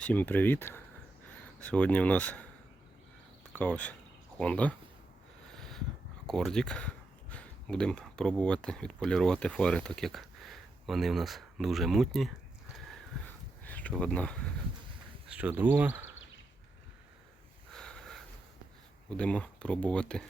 Всім привіт! Сьогодні у нас така ось Honda Акордік. Будемо пробувати відполірувати фари, так як вони у нас дуже мутні. Що одна, що друга. Будемо пробувати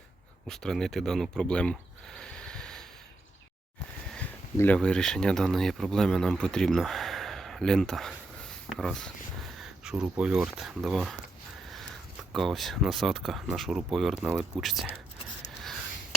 устранити дану проблему. Для вирішення даної проблеми нам потрібна лента. Раз. Шуруповерт. Два. Така ось насадка на шуруповерт на липучці.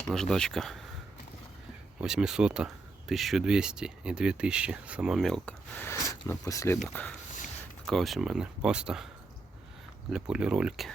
Наждачка 800, 1200 і 2000 сама мелка напослідок. Така ось у мене паста для полірольки.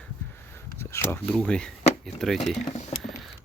Це шаф другий і третій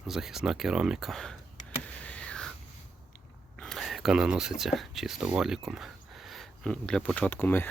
захисна кераміка, яка наноситься чисто валіком. Ну, Для початку ми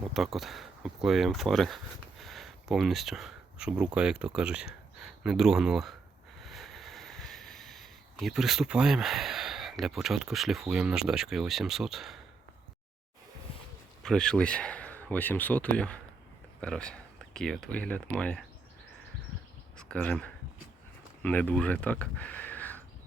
отак от обклеюємо фари повністю, щоб рука, як то кажуть, не дрогнула. І приступаємо. Для початку шліфуємо наждачкою 800. Пройшлись 800 -ю. Тепер ось такий от вигляд має. Скажем, не дуже так.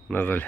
На жаль,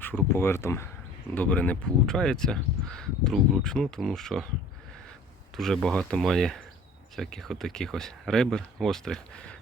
шуруповертом добре не виходить. Тру вручну, тому що дуже багато має всяких отаких ось ребер гострих,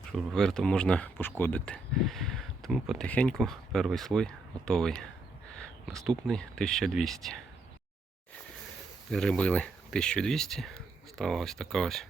що вертом можна пошкодити. Тому потихеньку перший слой готовий. Наступний 1200. Перебили 1200. Стала ось така ось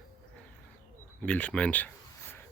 більш-менш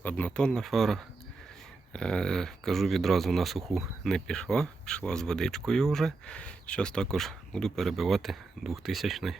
однотонна фара. Е, кажу відразу на суху не пішла, пішла з водичкою вже. Зараз також буду перебивати 2000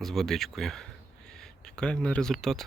з водичкою. Чекаємо на результат.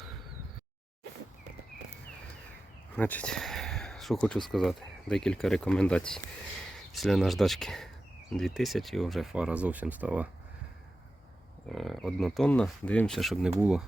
Значить, що хочу сказати, декілька рекомендацій. Після наждачки 2000 вже фара зовсім стала е, однотонна. Дивимося, щоб не було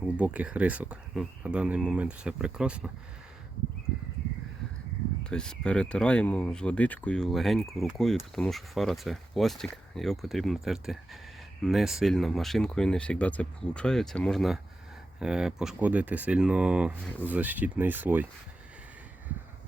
глибоких рисок. Ну, на даний момент все прекрасно. Тобто перетираємо з водичкою легенько рукою, тому що фара це пластик, його потрібно терти не сильно. Машинкою не завжди це виходить. Можна е, пошкодити сильно защитний слой.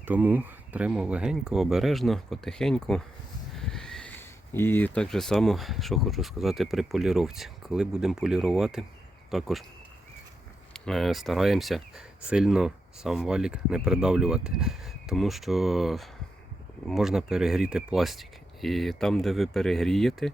Тому тремо легенько, обережно, потихеньку. І так же само, що хочу сказати при поліровці. Коли будемо полірувати, також е, стараємося сильно сам валік не придавлювати, тому що можна перегріти пластик. І там, де ви перегрієте,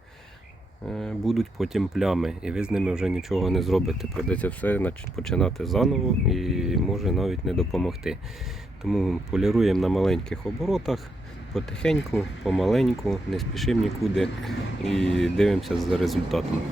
будуть потім плями, і ви з ними вже нічого не зробите. Придеться все починати заново і може навіть не допомогти. Тому поліруємо на маленьких оборотах, потихеньку, помаленьку, не спішимо нікуди і дивимося за результатом.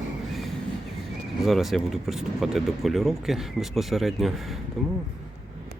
Зараз я буду приступати до поліровки безпосередньо, тому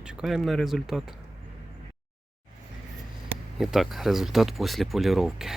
чекаємо на результат. І так, результат після поліровки.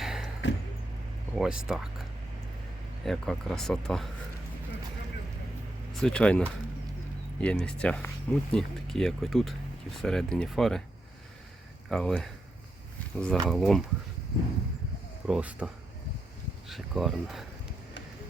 Ось так. Яка красота. Звичайно, є місця мутні, такі як отут, і всередині фари. Але загалом просто шикарно.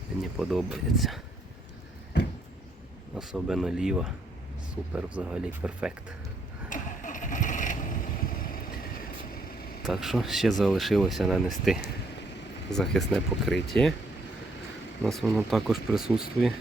Мені подобається. Особливо ліва. Супер взагалі перфект. Так що ще залишилося нанести захисне покриття. У нас воно також присутствує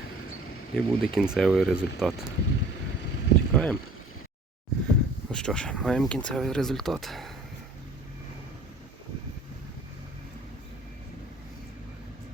і буде кінцевий результат. Чекаємо. Ну що ж, маємо кінцевий результат.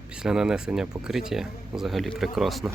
Після нанесення покриття взагалі прекрасно.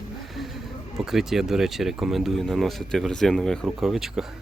Покриття, до речі, рекомендую наносити в резинових рукавичках.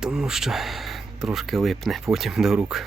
Тому що трошки липне потім до рук.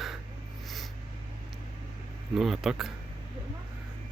Ну а так,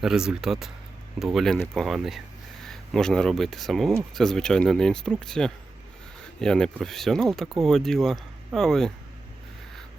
результат доволі непоганий. Можна робити самому. Це, звичайно, не інструкція. Я не професіонал такого діла, але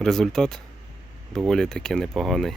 результат доволі таки непоганий.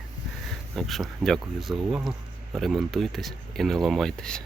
Так що дякую за увагу. Ремонтуйтесь і не ламайтесь.